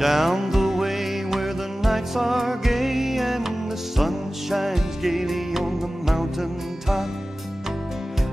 Down the way where the nights are gay and the sun shines gaily on the mountain top.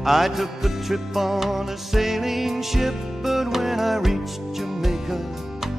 I took a trip on a sailing ship, but when I reached Jamaica,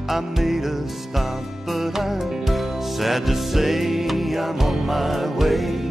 I made a stop. But I'm sad to say I'm on my way.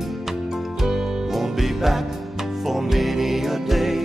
Won't be back for many a day.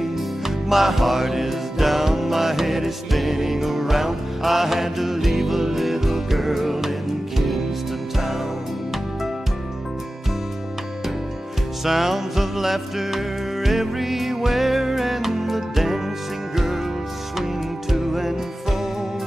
My heart is down, my head is spinning around. I had to Sounds of laughter everywhere, and the dancing girls swing to and fro.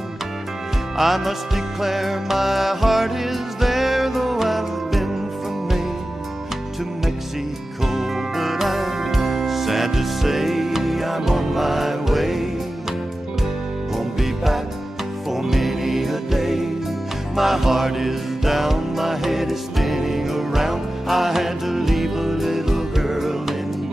I must declare my heart is there, though I've been from Maine to Mexico. But I'm sad to say I'm on my way. Won't be back for many a day. My heart is down, my head is spinning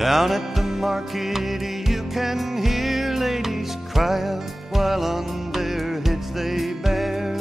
Down at the market, you can hear ladies cry out while on their heads they bear.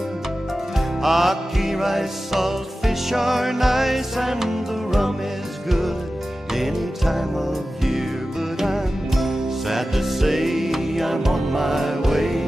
Aki rice, salt fish are nice, and the rum is good any time of year. But I'm sad to say I'm on my way.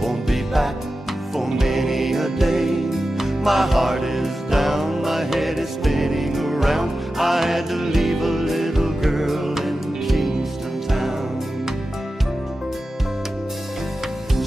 Won't be back for many a day. My heart is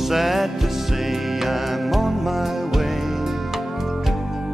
Sad to say I'm on my way.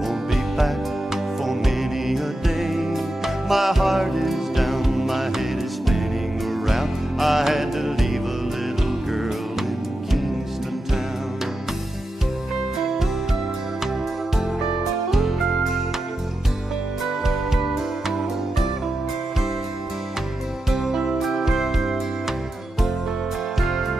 Won't be back for many a day. My heart